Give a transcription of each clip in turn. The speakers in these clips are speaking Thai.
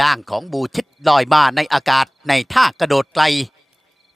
ร่างของบูชิดลอยมาในอากาศในท่ากระโดดไกล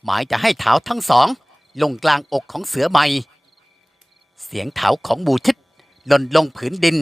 หมายจะให้เท้าทั้งสอง ลงกลางอกของเสือใหม่ เสียงเท้าของบูชิดหล่นลงผืนดิน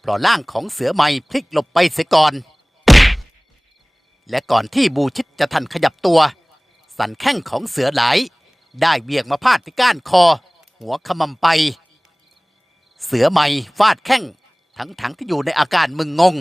เพราะร่างของเสือใหม่พลิกหลบไปเสียก่อน และก่อนที่บูชิดจะทันขยับตัว สันแข้งของเสือหลายได้เบี่ยงมาพาดที่ก้านคอ หัวขมำไป เสือใหม่ฟาดแข้งทั้งทั้งที่อยู่ในอาการมึนงง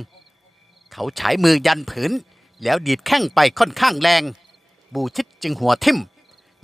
เขาฉายมือยันผืน แล้วดีดแข้งไปค่อนข้างแรง บูชิดจึงหัวทิ่ม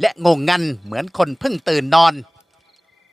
และงงงันเหมือนคนเพิ่งตื่นนอน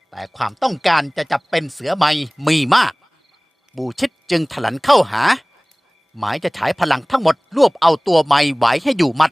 แต่ความต้องการจะจับเป็นเสือใหม่มีมาก บูชิดจึงถลันเข้าหา หมายจะฉายพลังทั้งหมดรวบเอาตัวใหม่ไว้ให้อยู่มัด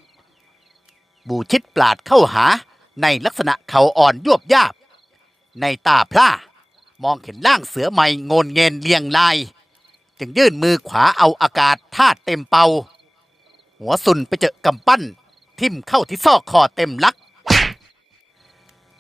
บูชิดปลาดเข้าหาในลักษณะเขาอ่อนยวบยาบ ในตาพร่ามองเห็นร่างเสือใหม่งนเงินเลียงลาย จึงยื่นมือขวาเอาอากาศท่าเต็มเป่า หัวสุนไปเจอกำปั้น ทิ่มเข้าที่ซอกคอเต็มลัก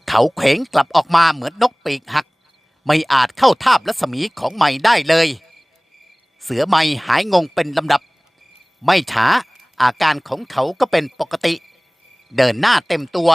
เขาเขวงกลับออกมาเหมือนนกปีกหัก ไม่อาจเข้าทาบรัศมีของใหม่ได้เลย เสือใหม่หายงงเป็นลำดับ ไม่ช้าอาการของเขาก็เป็นปกติ เดินหน้าเต็มตัว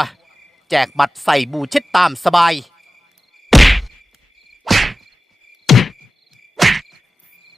แจกหมัดใส่บูชิดตามสบาย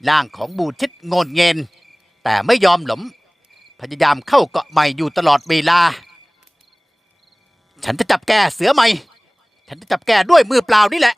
ร่างของบูชิดงนเงิน แต่ไม่ยอมหลมพยายามเข้าเกาะใหม่อยู่ตลอดเวลา ฉันจะจับแกเสือใหม่ ฉันจะจับแกด้วยมือเปล่านี่แหละ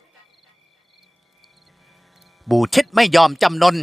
บูชิดไม่ยอมจำนน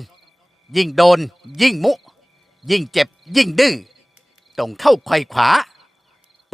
ยิ่งโดน ยิ่งมุ ยิ่งเจ็บ ยิ่งดื้อตรงเข้าไขว่ขวา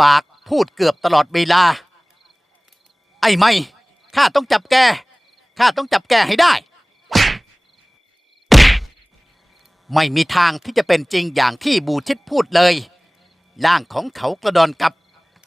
ปากพูดเกือบตลอดเวลา ไอ้ไม่ ข้าต้องจับแก ข้าต้องจับแกให้ได้ ไม่มีทางที่จะเป็นจริงอย่างที่บูชิดพูดเลย ร่างของเขากระดอนกลับ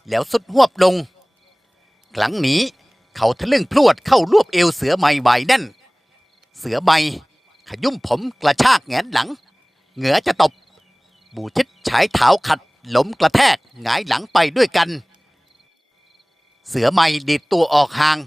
แล้วสุดหวบลง ครั้งนี้เขาทะลึ่งพรวดเข้ารวบเอวเสือใหม่ไว้แน่น เสือใหม่ขยุ่มผมกระชากแงนหลัง เหงือจะตบ บูชิดฉายเท้าขัดล้มกระแทกหงายหลังไปด้วยกัน เสือใหม่ดีดตัวออกห่าง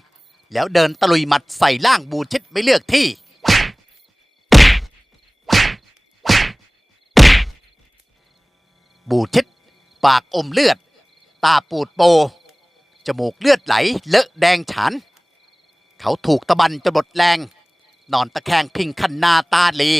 แล้วเดินตะลุยหมัดใส่ล่างบูชิดไม่เลือกที่ บูชิดปากอมเลือด ตาปูดโป จมูกเลือดไหลเลอะแดงฉาน เขาถูกตะบันจนหมดแรง นอนตะแคงพิงคันนาตาลี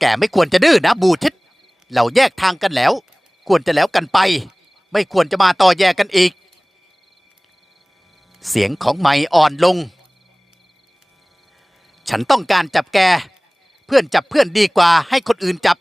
แกไม่ควรจะดื้อนะบูชิดเราแยกทางกันแล้ว ควรจะแล้วกันไป ไม่ควรจะมาต่อแยกกันอีก เสียงของไมอ่อนลง ฉันต้องการจับแก เพื่อนจับเพื่อนดีกว่าให้คนอื่นจับ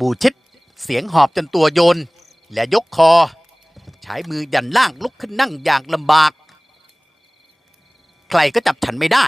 บูชิดเสียงหอบจนตัวโยน และยกคอ ใช้มือยันล่างลุกขึ้นนั่งอย่างลำบาก ใครก็จับฉันไม่ได้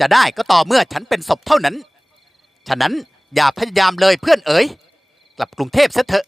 จะได้ก็ต่อเมื่อฉันเป็นศพเท่านั้น ฉะนั้นอย่าพยายามเลยเพื่อนเอ๋ย กลับกรุงเทพซะเถอะ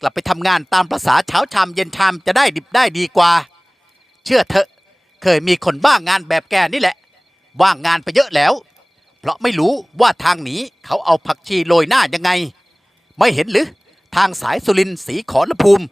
กลับไปทำงานตามภาษาเช้าชามเย็นชามจะได้ดิบได้ดีกว่า เชื่อเถอะ เคยมีคนบ้างงานแบบแกนี่แหละ ว่างงานไปเยอะแล้ว เพราะไม่รู้ว่าทางหนี้เขาเอาผักชีโรยหน้ายังไง ไม่เห็นหรือ ทางสายสุรินสีขอรภูมิ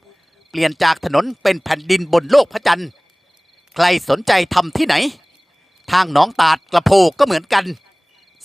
เปลี่ยนจากถนนเป็นแผ่นดินบนโลกพระจันทร์ ใครสนใจทำที่ไหน ทางหนองตาดกระโพก็เหมือนกัน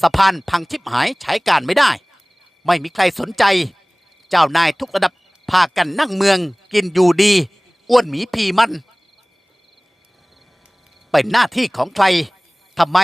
สะพานพังชิบหายใช้การไม่ได้ ไม่มีใครสนใจ เจ้านายทุกระดับพากันนั่งเมืองกินอยู่ดี อ้วนหมีพีมันเป็นหน้าที่ของใครทำไม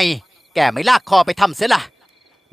แกไม่ลากคอไปทำเสียล่ะ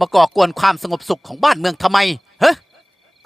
มาก่อกวนความสงบสุขของบ้านเมืองทำไม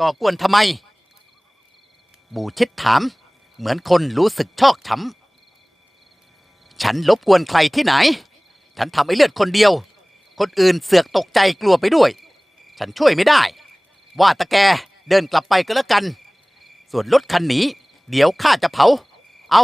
ก่อกวนทำไม บูชิดถาม เหมือนคนรู้สึกชอกช้ำฉันลบกวนใครที่ไหน ฉันทำไอ้เลือดคนเดียว คนอื่นเสือกตกใจกลัวไปด้วย ฉันช่วยไม่ได้ ว่าตะแกเดินกลับไปก็แล้วกัน ส่วนรถคันหนีเดี๋ยวข้าจะเผา เอา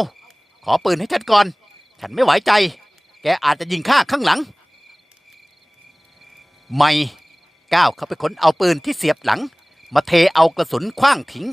ขอปืนให้ฉันก่อน ฉันไม่ไหวใจ แกอาจจะยิงข้าข้างหลัง ไม่ก้าวเข้าไปค้นเอาปืนที่เสียบหลัง มาเทเอากระสุนคว้างทิ้ง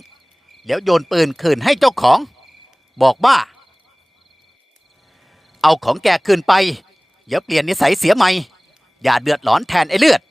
แล้วโยนปืนคืนให้เจ้าของ บอกว่า เอาของแกคืนไป เดี๋ยวเปลี่ยนนิสัยเสียใหม่ อย่าเดือดร้อนแทนไอ้เลือด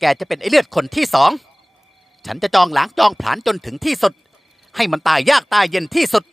แกจะเป็นไอ้เลือดคนที่สอง ฉันจะจองหลางจองผลานจนถึงที่สุด ให้มันตายยากตายเย็นที่สุด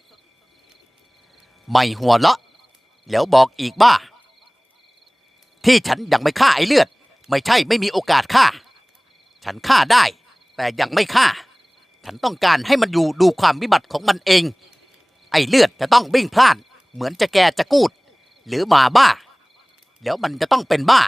ไม่หัวเราะแล้วบอกอีกว่า ที่ฉันยังไม่ฆ่าไอ้เลือด ไม่ใช่ไม่มีโอกาสฆ่า ฉันฆ่าได้ แต่ยังไม่ฆ่า ฉันต้องการให้มันอยู่ดูความวิบัติของมันเอง ไอ้เลือดจะต้องวิ่งพล่าน เหมือนจะแกจะกูด หรือหมาบ้า เดี๋ยวมันจะต้องเป็นบ้า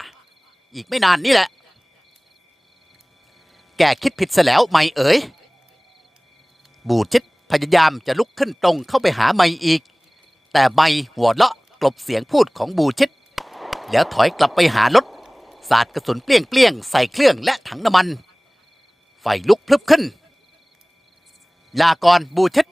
อีกไม่นานนี่แหละ แกคิดผิดซะแล้วไม่เอ๋ย บูชิดพยายามจะลุกขึ้นตรงเข้าไปหาไม่อีก แต่ไม่หัวเราะกลบเสียงพูดของบูชิดแล้วถอยกลับไปหารถสาดกระสุนเปลี่ยงเปลี่ยงๆใส่เครื่องและถังน้ำมัน ไฟลุกพลึบขึ้น ลาก่อนบูชิด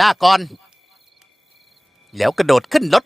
ลาก่อนแล้วกระโดดขึ้นรถ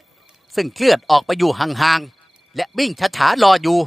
ซึ่งเคลื่อนออกไปอยู่ห่างๆ และวิ่งช้าๆรออยู่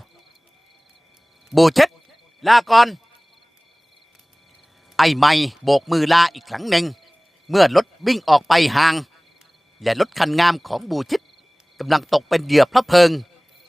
บูชิดลาก่อนไอ้ไม่โบกมือลาอีกครั้งหนึ่ง เมื่อรถวิ่งออกไปห่าง และรถคันงามของบูชิดกำลังตกเป็นเหยื่อพระเพลิง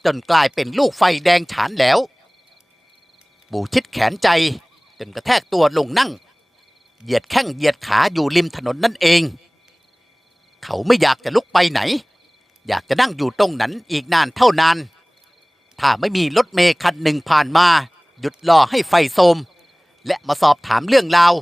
จนกลายเป็นลูกไฟแดงฉานแล้ว บูชิดแขนใจ จนกระแทกตัวลงนั่ง เหยียดแข้งเหยียดขาอยู่ริมถนนนั่นเอง เขาไม่อยากจะลุกไปไหน อยากจะนั่งอยู่ตรงนั้นอีกนานเท่านาน ถ้าไม่มีรถเมย์คันหนึ่งผ่านมา หยุดรอให้ไฟโซมและมาสอบถามเรื่องราว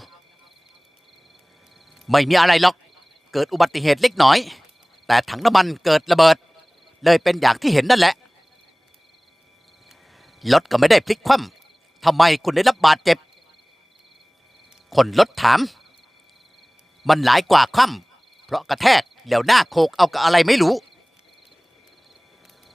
ไม่มีอะไรหรอก เกิดอุบัติเหตุเล็กน้อย แต่ถังน้ำมันเกิดระเบิด เลยเป็นอย่างที่เห็นนั่นแหละรถก็ไม่ได้พลิกคว่ำทำไมคุณได้รับบาดเจ็บ คนรถถาม มันหลายกว่าคว่ำเพราะกระแทกแล้วหน้าโคกเอากับอะไรไม่รู้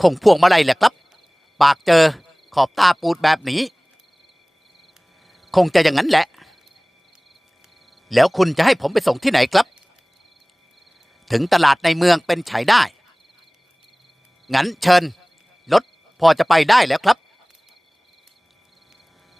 คงพวงมาลัยแหละครับ ปากเจอขอบตาปูดแบบนี้ คงจะอย่างนั้นแหละ แล้วคุณจะให้ผมไปส่งที่ไหนครับ ถึงตลาดในเมืองเป็นไฉได้ งั้นเชิญรถพอจะไปได้แล้วครับ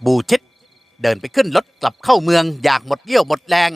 บูชิด เดินไปขึ้นรถกลับเข้าเมืองอยากหมดเยี่ยวหมดแรง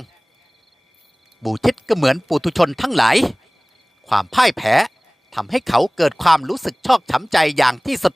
บูชิดก็เหมือนปุถุชนทั้งหลาย ความพ่ายแพ้ทำให้เขาเกิดความรู้สึกชอกช้ำใจอย่างที่สุด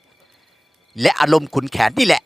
และอารมณ์ขุนแขนนี่แหละ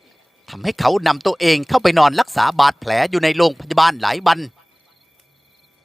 ทำให้เขานำตัวเองเข้าไปนอนรักษาบาดแผลอยู่ในโรงพยาบาลหลายวัน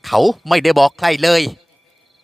เขาไม่ได้บอกใครเลย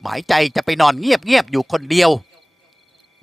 หมายใจจะไปนอนเงียบๆอยู่คนเดียว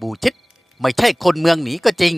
บูชิดไม่ใช่คนเมืองหนีก็จริง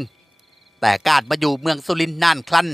แต่การมาอยู่เมืองสุรินทร์นานคลัน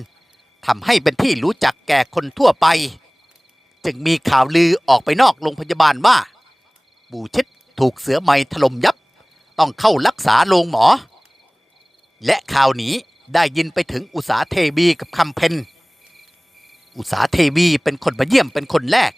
ทำให้เป็นที่รู้จักแก่คนทั่วไป จึงมีข่าวลือออกไปนอกโรงพยาบาลว่า บูชิดถูกเสือไม้ถล่มยับ ต้องเข้ารักษาโรงหมอ และข่าวนี้ได้ยินไปถึงอุสาเทวีกับคำเพนอุสาเทวีเป็นคนมาเยี่ยมเป็นคนแรก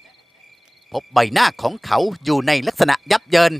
พบใบหน้าของเขาอยู่ในลักษณะยับเยิน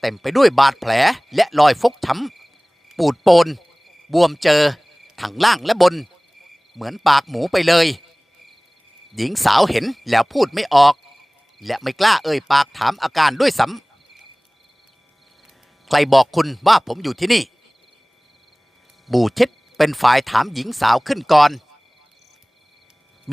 เต็มไปด้วยบาดแผลและรอยฟกช้ำปูดโปน บวมเจอทั้งล่างและบน เหมือนปากหมูไปเลย หญิงสาวเห็นแล้วพูดไม่ออก และไม่กล้าเอ่ยปากถามอาการด้วยซ้ำใครบอกคุณว่าผมอยู่ที่นี่ บูชิดเป็นฝ่ายถามหญิงสาวขึ้นก่อน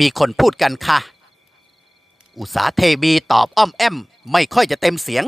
มีคนพูดกันค่ะ อุสาเทวีตอบอ้อมแอม ไม่ค่อยจะเต็มเสียง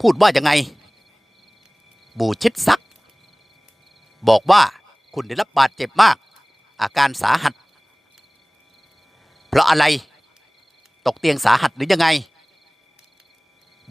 พูดว่ายังไง บูชิดซัก บอกว่าคุณได้รับบาดเจ็บมาก อาการสาหัส เพราะอะไรตกเตียงสาหัสหรือยังไง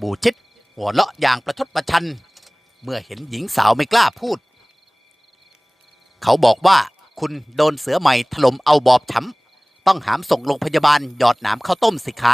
บูชิดหัวเราะอย่างประชดประชัน เมื่อเห็นหญิงสาวไม่กล้าพูด เขาบอกว่าคุณโดนเสือใหม่ถล่มเอาบอบช้ำต้องหามส่งโรงพยาบาลหยอดหนามข้าวต้มสิขา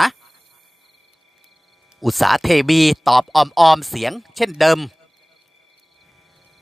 อุตสาเทวีตอบออมๆเสียง เช่นเดิม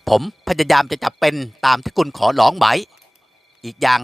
ผมพยายามจะจับเป็นตามที่คุณขอหลองไว้ อีกอย่าง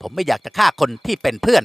ผมไม่อยากจะฆ่าคนที่เป็นเพื่อน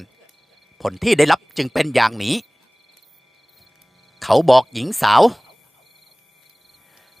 ผลที่ได้รับจึงเป็นอย่างนี้ เขาบอกหญิงสาว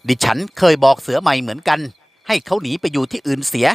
ดิฉันเคยบอกเสือใหม่เหมือนกัน ให้เขาหนีไปอยู่ที่อื่นเสีย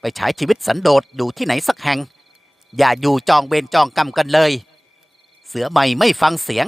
ไปฉายชีวิตสันโดษอยู่ที่ไหนสักแห่ง อย่าอยู่จองเวรจองกรรมกันเลย เสือใหม่ไม่ฟังเสียง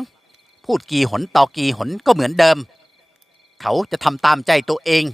พูดกี่หนต่อกี่หนก็เหมือนเดิม เขาจะทำตามใจตัวเอง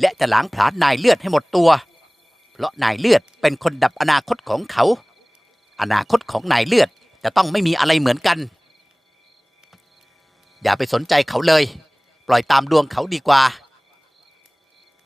และจะล้างผลาญนายเลือดให้หมดตัว เพราะนายเลือดเป็นคนดับอนาคตของเขา อนาคตของนายเลือดจะต้องไม่มีอะไรเหมือนกัน อย่าไปสนใจเขาเลย ปล่อยตามดวงเขาดีกว่า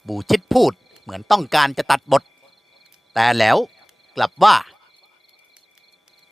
บูชิดพูดเหมือนต้องการจะตัดบท แต่แล้วกลับว่า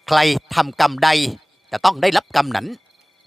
ใครทำกรรมใดจะต้องได้รับกรรมนั้น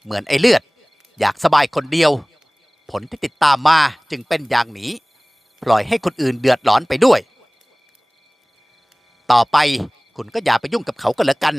เหมือนไอ้เลือด อยากสบายคนเดียว ผลที่ติดตามมาจึงเป็นอย่างนี้ ปล่อยให้คนอื่นเดือดร้อนไปด้วย ต่อไปคุณก็อย่าไปยุ่งกับเขาก็แล้วกัน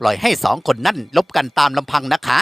ปล่อยให้สองคนนั่นลบกันตามลำพังนะคะ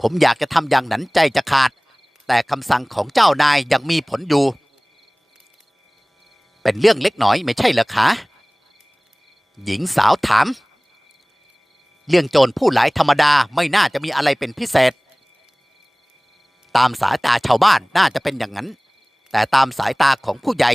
ผมอยากจะทำอย่างนั้นใจจะขาด แต่คำสั่งของเจ้านายยังมีผลอยู่ เป็นเรื่องเล็กน้อยไม่ใช่เหรอคะหญิงสาวถาม เรื่องโจรผู้หลายธรรมดาไม่น่าจะมีอะไรเป็นพิเศษ ตามสายตาชาวบ้านน่าจะเป็นอย่างนั้น แต่ตามสายตาของผู้ใหญ่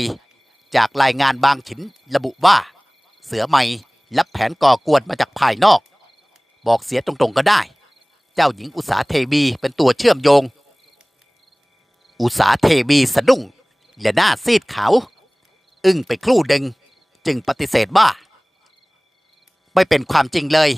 จากรายงานบางฉินระบุว่า เสือใหม่รับแผนก่อกวนมาจากภายนอก บอกเสียตรงๆก็ได้ เจ้าหญิงอุษาเทวีเป็นตัวเชื่อมโยง อุษาเทวีสะดุ้งและหน้าซีดขาว อึ้งไปครู่ดึง จึงปฏิเสธว่า ไม่เป็นความจริงเลย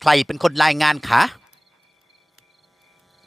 ใครเป็นคนรายงานคะ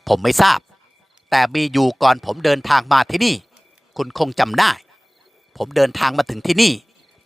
ผมไม่ทราบ แต่มีอยู่ก่อนผมเดินทางมาที่นี่ คุณคงจำได้ ผมเดินทางมาถึงที่นี่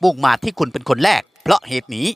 มุ่งมาที่คุณเป็นคนแรก เพราะเหตุนี้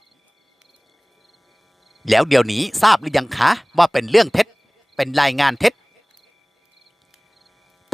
แล้วเดี๋ยวนี้ทราบหรือยังคะว่าเป็นเรื่องเท็จ เป็นรายงานเท็จ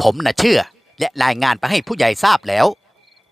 ผมน่ะเชื่อและรายงานไปให้ผู้ใหญ่ทราบแล้ว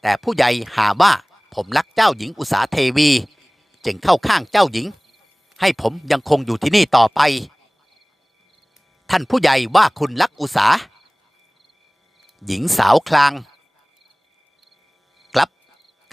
แต่ผู้ใหญ่หาว่าผมรักเจ้าหญิงอุษาเทวี จึงเข้าข้างเจ้าหญิง ให้ผมยังคงอยู่ที่นี่ต่อไป ท่านผู้ใหญ่ว่าคุณรักอุษาหญิงสาวคลาง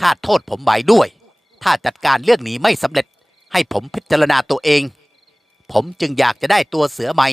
คาดโทษผมไว้ด้วย ถ้าจัดการเรื่องนี้ไม่สำเร็จให้ผมพิจารณาตัวเอง ผมจึงอยากจะได้ตัวเสือใหม่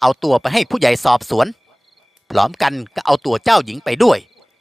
เอาตัวไปให้ผู้ใหญ่สอบสวน พร้อมกันก็เอาตัวเจ้าหญิงไปด้วย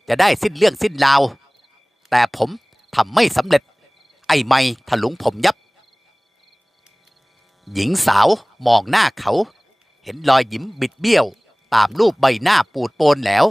จะได้สิ้นเรื่องสิ้นราว แต่ผมทำไม่สำเร็จ ไอ้ไม่ถลุงผมยับ หญิงสาวมองหน้าเขา เห็นรอยยิ้มบิดเบี้ยว ตามรูปใบหน้าปูดโปนแล้ว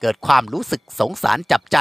เกิดความรู้สึกสงสารจับใจ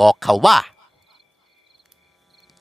บอกเขาว่า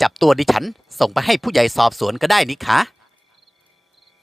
จับตัวดิฉันส่งไปให้ผู้ใหญ่สอบสวนก็ได้นี่คะ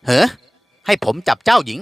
เฮ้อให้ผมจับเจ้าหญิง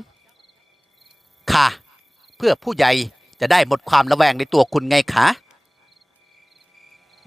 ค่ะ เพื่อผู้ใหญ่จะได้หมดความระแวงในตัวคุณไงคะ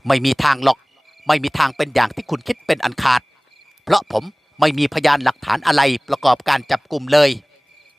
ไม่มีทางหรอก ไม่มีทางเป็นอย่างที่คุณคิดเป็นอันขาด เพราะผมไม่มีพยานหลักฐานอะไรประกอบการจับกลุ่มเลย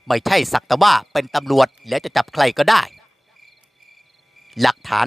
ไม่ใช่สักแต่ว่าเป็นตำรวจแล้วจะจับใครก็ได้ หลักฐาน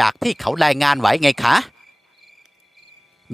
จากที่เขารายงานไว้ไงคะ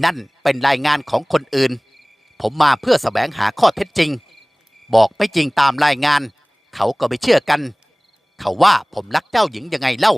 นั่นเป็นรายงานของคนอื่น ผมมาเพื่อแสวงหาข้อเท็จจริง บอกไม่จริงตามรายงาน เขาก็ไม่เชื่อกัน เขาว่าผมรักเจ้าหญิงยังไงเล่า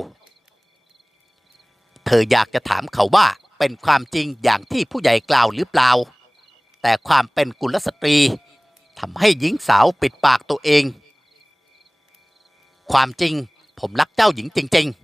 เธออยากจะถามเขาว่าเป็นความจริงอย่างที่ผู้ใหญ่กล่าวหรือเปล่า แต่ความเป็นกุลสตรีทำให้หญิงสาวปิดปากตัวเอง ความจริงผมรักเจ้าหญิงจริง ๆ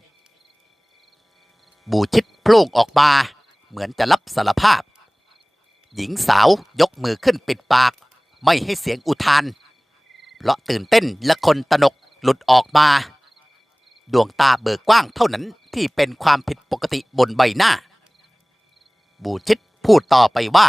บูชิดโพล่งออกมา เหมือนจะรับสารภาพ หญิงสาวยกมือขึ้นปิดปาก ไม่ให้เสียงอุทาน เพราะตื่นเต้นและคนตนกหลุดออกมา ดวงตาเบิกกว้างเท่านั้นที่เป็นความผิดปกติบนใบหน้า บูชิดพูดต่อไปว่า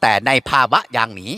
แต่ในภาวะอย่างนี้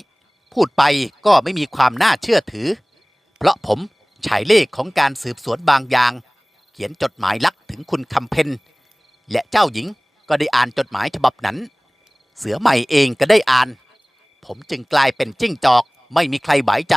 พูดไปก็ไม่มีความน่าเชื่อถือ เพราะผมฉายเลขของการสืบสวนบางอย่าง ขียนจดหมายลักถึงคุณคำเพนและเจ้าหญิงก็ได้อ่านจดหมายฉบับนั้น เสือใหม่เองก็ได้อ่าน ผมจึงกลายเป็นจิ้งจอกไม่มีใครไหวใจ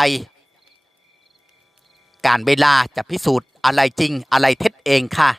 การเวลาจะพิสูจน์อะไรจริงอะไรเท็จเองค่ะ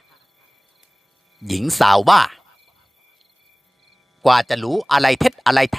หญิงสาวว่า กว่าจะรู้อะไรเท็จอะไรแถ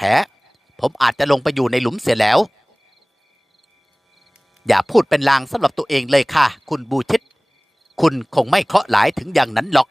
ผมอาจจะลงไปอยู่ในหลุมเสียแล้ว อย่าพูดเป็นลางสำหรับตัวเองเลยค่ะ คุณบูชิต คุณคงไม่เคราะห์หลายถึงอย่างนั้นหรอก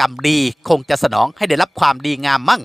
กรรมดีคงจะสนองให้ได้รับความดีงามมั่ง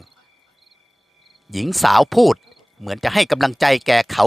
หญิงสาวพูดเหมือนจะให้กำลังใจแก่เขา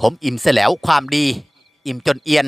ผมอิ่มเสียแล้วความดี อิ่มจนเอียน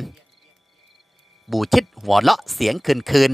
บูชิดหัวเราะเสียงคืนคืน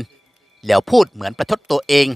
แล้วพูดเหมือนประชดตัวเอง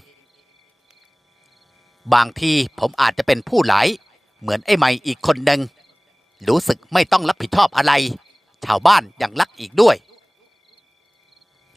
บางทีผมอาจจะเป็นผู้หลาย เหมือนไอ้ใหม่อีกคนหนึ่งรู้สึกไม่ต้องรับผิดชอบอะไร ชาวบ้านยังรักอีกด้วย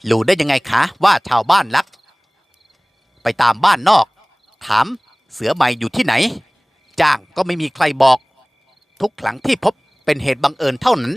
รู้ได้ยังไงคะ ว่าชาวบ้านรัก ไปตามบ้านนอก ถามเสือใหม่อยู่ที่ไหน จ้างก็ไม่มีใครบอก ทุกครั้งที่พบเป็นเหตุบังเอิญเท่านั้น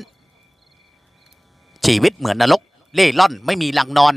ชีวิตเหมือนนรก เล่ร่อนไม่มีหลังนอน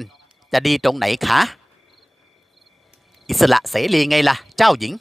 จะดีตรงไหนคะ อิสระเสรีไงล่ะ เจ้าหญิง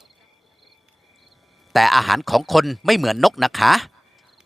แต่อาหารของคนไม่เหมือนนกนะคะ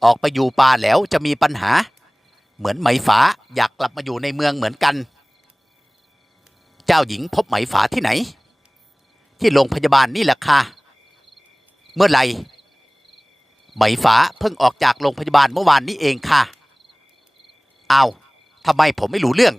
ออกไปอยู่ป่าแล้วจะมีปัญหา เหมือนไหมฝาอยากกลับมาอยู่ในเมืองเหมือนกัน เจ้าหญิงพบไหมฝาที่ไหน ที่โรงพยาบาลนี่แหละค่ะ เมื่อไหร่ไหมฝาเพิ่งออกจากโรงพยาบาลเมื่อวานนี้เองค่ะ เอาทำไมผมไม่รู้เรื่อง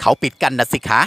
เขาปิดกันนะสิคะ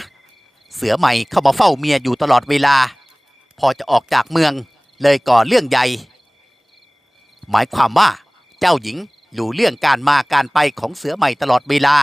เสือใหม่เข้ามาเฝ้าเมียอยู่ตลอดเวลา พอจะออกจากเมืองเลยก่อเรื่องใหญ่ หมายความว่าเจ้าหญิงรู้เรื่องการมาการไปของเสือใหม่ตลอดเวลา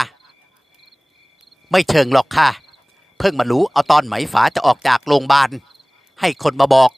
ไม่เชิงหรอกค่ะ เพิ่งมารู้เอาตอนไหมฝาจะออกจากโรงพยาบาล ให้คนมาบอก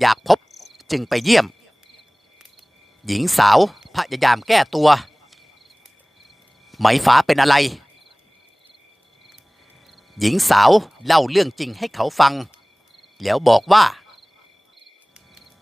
อยากพบจึงไปเยี่ยม หญิงสาวพยายามแก้ตัว ไหมฝาเป็นอะไร หญิงสาวเล่าเรื่องจริงให้เขาฟัง แล้วบอกว่า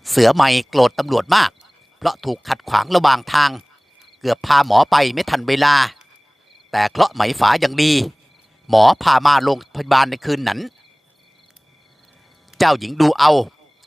เสือใหม่โกรธตำรวจมาก เพราะถูกขัดขวางระหว่างทาง เกือบพาหมอไปไม่ทันเวลา แต่เคราะห์ไหมฝาอย่างดี หมอพามาโรงพยาบาลในคืนนั้น เจ้าหญิงดูเอา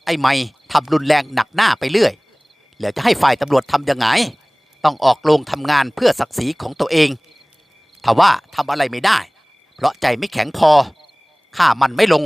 ไอ้ไม่ทำรุนแรงหนักหน้าไปเรื่อยแล้วจะให้ฝ่ายตำรวจทำยังไง ต้องออกโรงทำงานเพื่อศักดิ์ศรีของตัวเองถ้ว่าทำอะไรไม่ได้ เพราะใจไม่แข็งพอฆ่ามันไม่ลง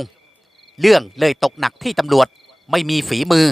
เรื่องเลยตกหนักที่ตำรวจไม่มีฝีมือ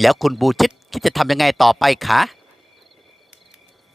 แล้วคุณบูชิตคิดจะทำยังไงต่อไปคะ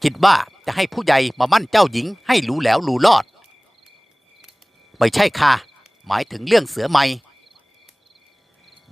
คิดว่าจะให้ผู้ใหญ่มามั่นเจ้าหญิงให้รู้แล้วรู้รอด ไม่ใช่ค่ะ หมายถึงเรื่องเสือไหม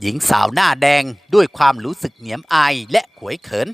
หญิงสาวหน้าแดงด้วยความรู้สึกเหนียมอายและขวยเขิน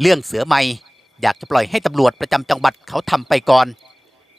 เรื่องเสือไหมอยากจะปล่อยให้ตำรวจประจำจังหวัดเขาทำไปก่อน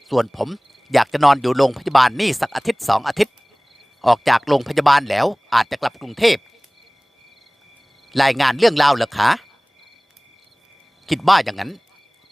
ส่วนผมอยากจะนอนอยู่โรงพยาบาลนี่สักอาทิตย์สองอาทิตย์ ออกจากโรงพยาบาลแล้วอาจจะกลับกรุงเทพ รายงานเรื่องราวเหรอคะ คิดว่าอย่างนั้น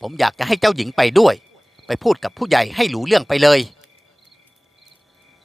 ผมอยากจะให้เจ้าหญิงไปด้วย ไปพูดกับผู้ใหญ่ให้รู้เรื่องไปเลย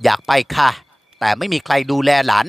อยากไปค่ะ แต่ไม่มีใครดูแลหลาน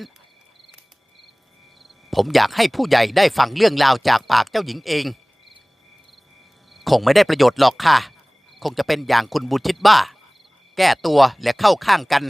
ผมอยากให้ผู้ใหญ่ได้ฟังเรื่องราวจากปากเจ้าหญิงเอง คงไม่ได้ประโยชน์หรอกค่ะ คงจะเป็นอย่างคุณบุญทิศบ้า แก้ตัวและเข้าข้างกัน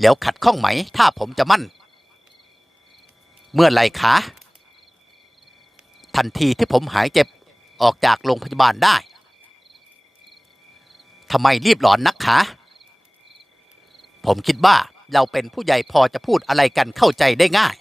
แล้วขัดข้องไหม ถ้าผมจะมั่น เมื่อไหรคะ ทันทีที่ผมหายเจ็บออกจากโรงพยาบาลได้ทำไมรีบหลอนนักคะผมคิดว่าเราเป็นผู้ใหญ่พอจะพูดอะไรกันเข้าใจได้ง่าย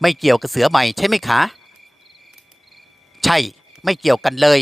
ไม่เกี่ยวกับเสือใหม่ใช่ไหมคะ ใช่ไม่เกี่ยวกันเลย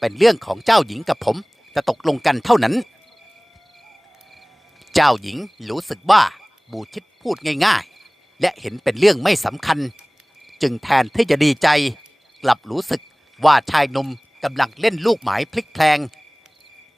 เป็นเรื่องของเจ้าหญิงกับผมจะตกลงกันเท่านั้น เจ้าหญิงรู้สึกว่าบูชิดพูดง่าย ๆ และเห็นเป็นเรื่องไม่สำคัญ จึงแทนที่จะดีใจ กลับรู้สึกว่าชายหนุ่มกำลังเล่นลูกหมายพลิกแพลง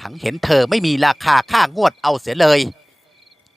ทั้งเห็นเธอไม่มีราคาค่างวดเอาเสียเลย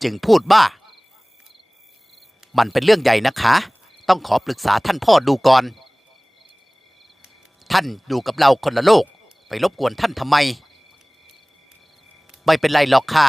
จึงพูดว่า มันเป็นเรื่องใหญ่นะคะ ต้องขอปรึกษาท่านพ่อดูก่อน ท่านอยู่กับเราคนละโลก ไปรบกวนท่านทำไม ไม่เป็นไรหรอกค่ะ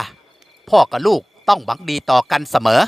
พ่อกับลูกต้องหวังดีต่อกันเสมอ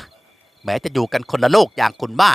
แม้จะอยู่กันคนละโลกอย่างคุณบ้า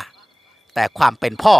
แต่ความเป็นพ่อ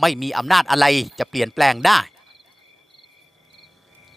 ไม่มีอำนาจอะไรจะเปลี่ยนแปลงได้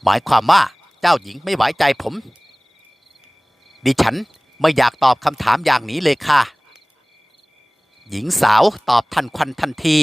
หมายความว่าเจ้าหญิงไม่ไว้ใจผม ดิฉันไม่อยากตอบคำถามอย่างนี้เลยค่ะ หญิงสาวตอบทันควันทันที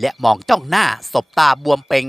และมองจ้องหน้าสบตาบวมเปง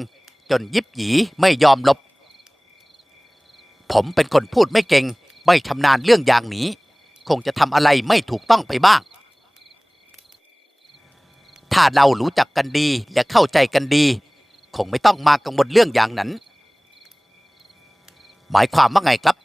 จนยิบหยีไม่ยอมลบ ผมเป็นคนพูดไม่เก่ง ไม่ชำนาญเรื่องอย่างนี้ คงจะทำอะไรไม่ถูกต้องไปบ้าง ถ้าเรารู้จักกันดีและเข้าใจกันดี คงไม่ต้องมากังวลเรื่องอย่างนั้น หมายความว่าไงครับ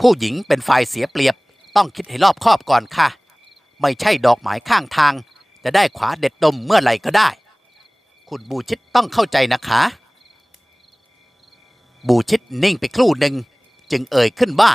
ผู้หญิงเป็นฝ่ายเสียเปรียบ ต้องคิดให้รอบคอบก่อนค่ะ ไม่ใช่ดอกหมายข้างทาง จะได้ขวาเด็ดดมเมื่อไหร่ก็ได้ คุณบูชิตต้องเข้าใจนะคะ บูชิตนิ่งไปครู่หนึ่งจึงเอ่ยขึ้นว่า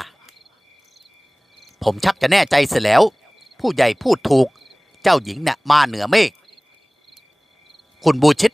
ผมชักจะแน่ใจเสียแล้ว ผู้ใหญ่พูดถูก เจ้าหญิงน่ะมาเหนือเมฆคุณบูชิต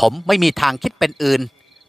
ผมไม่มีทางคิดเป็นอื่น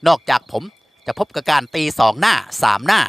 นอกจากผมจะพบกับการตีสองหน้าสามหน้า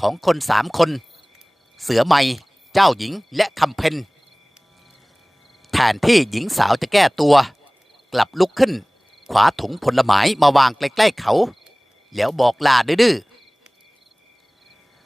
ของคนสามคน เสือไม้เจ้าหญิงและคำเพนแทนที่หญิงสาวจะแก้ตัว กลับลุกขึ้น ขวาถุงผลไม้มาวางใกล้ๆเขา แล้วบอกลาดื้อ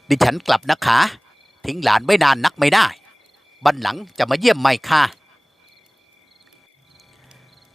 ดิฉันกลับนะคะ ทิ้งหลานไว้นานนักไม่ได้ บันหลังจะมาเยี่ยมไม่ค่ะ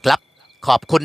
ครับขอบคุณ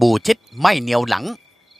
บูชิดไม่เหนียวหลัง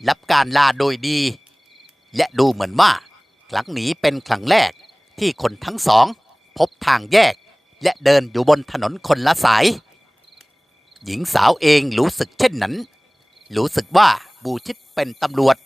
รับการลาโดยดี และดูเหมือนว่า ครั้งนี้เป็นครั้งแรกที่คนทั้งสอง พบทางแยกและเดินอยู่บนถนนคนละสาย หญิงสาวเองรู้สึกเช่นนั้น รู้สึกว่าบูชิดเป็นตำรวจ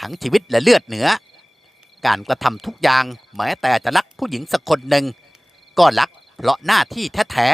ทั้งชีวิตและเลือดเหนือ การกระทำทุกอย่างแม้แต่จะรักผู้หญิงสักคนหนึ่ง ก็รักเพราะหน้าที่แท้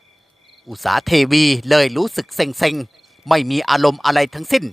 ๆอุสาเทวีเลยรู้สึกเซ็งๆ ไม่มีอารมณ์อะไรทั้งสิ้น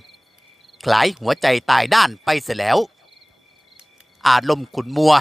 คล้ายหัวใจตายด้านไปเสียแล้ว อารมณ์ขุนมัว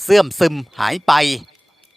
เสื่อมซึมหายไป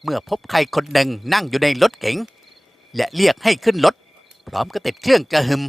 เมื่อพบใครคนหนึ่งนั่งอยู่ในรถเก๋ง และเรียกให้ขึ้นรถ พร้อมกับติดเครื่องกระหึม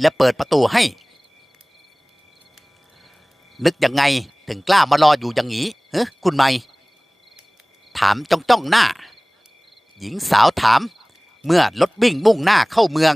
และเปิดประตูให้ นึกยังไง ถึงกล้ามารออยู่อย่างนี้เฮ้คุณไม่ ถามจ้องจ้องหน้า หญิงสาวถาม เมื่อรถวิ่งมุ่งหน้าเข้าเมือง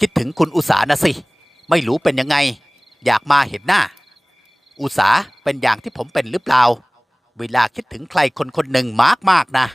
คิดถึงคุณอุสานะสิ ไม่รู้เป็นยังไง อยากมาเห็นหน้า อุสาเป็นอย่างที่ผมเป็นหรือเปล่า เวลาคิดถึงใครคนคนหนึ่งมากมากนะ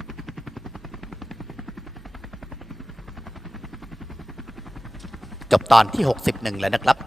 จบตอนที่ 61 แล้วนะครับ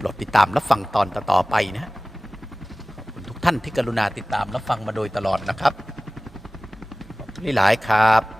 โปรดติดตามรับฟังตอนต่อๆไปนะ ขอบคุณทุกท่านที่กรุณาติดตามรับฟังมาโดยตลอดนะครับ ขอบคุณหลายๆครับ